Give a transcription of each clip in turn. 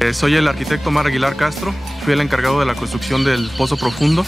Eh, soy el arquitecto Mar Aguilar Castro, fui el encargado de la construcción del pozo profundo.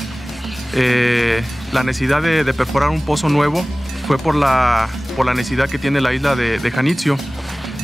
Eh, la necesidad de, perforar un pozo nuevo fue por la, por la necesidad que tiene la isla de, de Janitzio.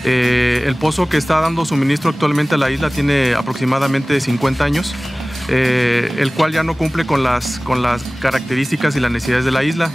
Eh, el pozo que está dando suministro actualmente a la isla tiene aproximadamente 50 años, el cual ya no cumple con las, con las características y las necesidades de la isla.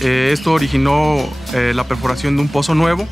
esto originó la perforación de un pozo nuevo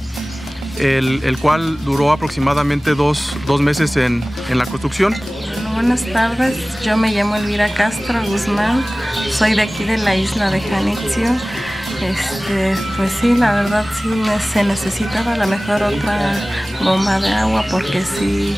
el, cual duró aproximadamente dos, meses en, la construcción. buenas tardes, yo me llamo Elvira Castro Guzmán, soy de aquí de la isla de Janitzio. Este, pues sí, la verdad sí se necesitaba a lo mejor otra bomba de agua porque sí,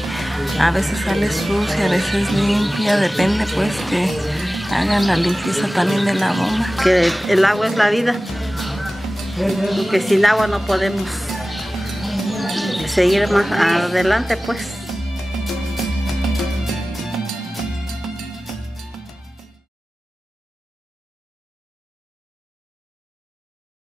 a veces sale sucia, a veces limpia, depende pues que hagan la limpieza también de la bomba. Que el agua es la vida, que sin agua no podemos seguir más adelante pues.